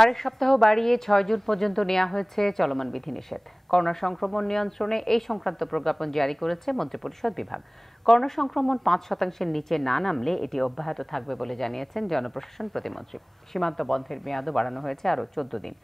আরেক সপ্তাহ বাড়িয়ে ছয় জুন পর্যন্ত নেওয়া হয়েছে চলমান বিধিনিষেধ। করোনা সংক্রমণ নিয়ন্ত্রণে এই সংক্রান্ত প্রজ্ঞাপন জারি করেছে মন্ত্রিপরিষদ বিভাগ। করোনা সংক্রমণ পাঁচ শতাংশের নিচে না নামলে এটি অব্যাহত থাকবে বলে জানিয়েছেন জনপ্রশাসন প্রতিমন্ত্রী। সীমান্ত বন্ধের মেয়াদও বাড়ানো হয়েছে আরও চোদ্দ দিন।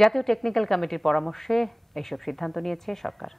জাতীয় টেকনিক্যাল কমিটির পরামর্শে এইসব সিদ্ধান্ত নিয়েছে সরকার।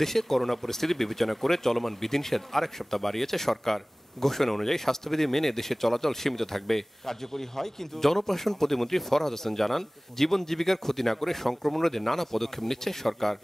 দেশে করোনা পরিস্থিতি বিবেচনা করে চলমান বিধিনিষেধ আরেক সপ্তাহ বাড়িয়েছে সরকার। ঘোষণা অনুযায়ী স্বাস্থ্যবিধি মেনে দেশে চলাচল সীমিত থাকবে। কার্যকরী হয় কিন্তু জনপ্রশাসন প্রতিমন্ত্রী ফরহাদ হোসেন জানান জীবন জীবিকার ক্ষতি না করে সংক্রমণ রোধে নানা পদক্ষেপ নিচ্ছে সরকার।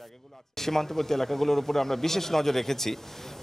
সীমান্তবর্তী এলাকাগুলোর উপরে আমরা বিশেষ নজর রেখেছি।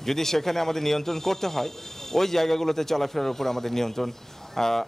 যদি সেখানে আমাদের নিয়ন্ত্রণ করতে হয় ওই জায়গাগুলোতে চলাফেরার উপর আমাদের নিয়ন্ত্রণ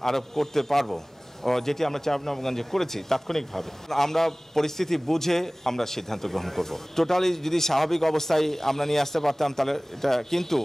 আরোপ করতে পারব। যেটি আমরা চাপনগঞ্জে করেছি তাৎক্ষণিকভাবে। আমরা পরিস্থিতি বুঝে আমরা সিদ্ধান্ত গ্রহণ করব। টোটালি যদি স্বাভাবিক অবস্থায় আমরা নিয়ে আসতে পারতাম তাহলে এটা কিন্তু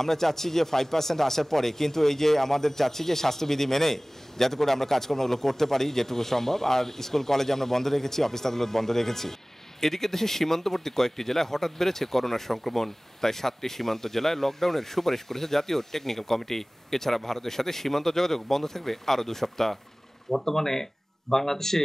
আমরা চাচ্ছি যে ফাইভ পার্সেন্ট আসার পরে কিন্তু এই যে আমাদের চাচ্ছি যে স্বাস্থ্যবিধি মেনে যাতে করে আমরা কাজকর্মগুলো করতে পারি যেটুকু সম্ভব। আর স্কুল কলেজ আমরা বন্ধ রেখেছি অফিস আদালত বন্ধ রেখেছি। এদিকে দেশের সীমান্তবর্তী কয়েকটি জেলায় হঠাৎ বেড়েছে করোনা সংক্রমণ। তাই সাতটি সীমান্ত জেলায় লকডাউনের সুপারিশ করেছে জাতীয় টেকনিক্যাল কমিটি এছাড়া ভারতের সাথে সীমান্ত যোগাযোগ বন্ধ থাকবে আরও দু সপ্তাহ। বর্তমানে বাংলাদেশে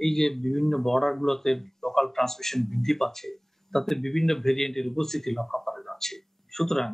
এই যে বিভিন্ন বর্ডার গুলোতে লোকাল ট্রান্সমিশন বৃদ্ধি পাচ্ছে তাতে বিভিন্ন ভেরিয়েন্টের উপস্থিতি লক্ষ্য করা যাচ্ছে। সুতরাং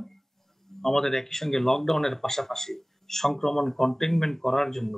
আমাদের একই সঙ্গে লকডাউনের পাশাপাশি সংক্রমণ কন্টেনমেন্ট করার জন্য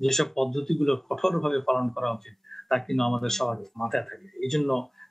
যেসব পদ্ধতিগুলো কঠোরভাবে পালন করা উচিত, তা কিন্তু আমাদের সবার মাথায় থাকে। এই জন্য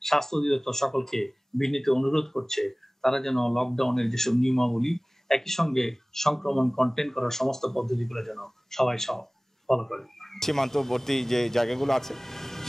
স্বাস্থ্য অধিদপ্তর সকলকে বিনীত অনুরোধ করছে, তারা যেন লকডাউনের যেসব নিয়মাবলী, একই সঙ্গে সংক্রমণ কন্টেন করার সমস্ত পদ্ধতিগুলো যেন সবাই সহ ফলো করে। সীমান্তবর্তী যে জায়গাগুলো আছে,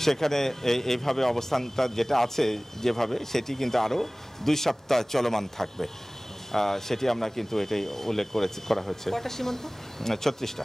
সেখানে এই, এইভাবে অবস্থানটা যেটা আছে যেভাবে, সেটি কিন্তু আরও দুই সপ্তাহ চলমান থাকবে। সেটি আমরা কিন্তু এটাই উল্লেখ করেছি করা হয়েছে। ছত্রিশটা।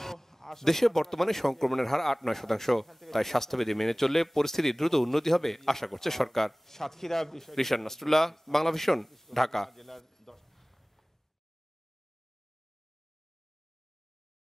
দেশে বর্তমানে সংক্রমণের হার আট নয় শতাংশ। তাই স্বাস্থ্যবিধি মেনে চললে পরিস্থিতি দ্রুত উন্নতি হবে আশা করছে সরকার। সাতক্ষীরা বিষয় রিশান নাস্টুল্লাহ বাংলা ভিশন ঢাকা।